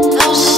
Oh.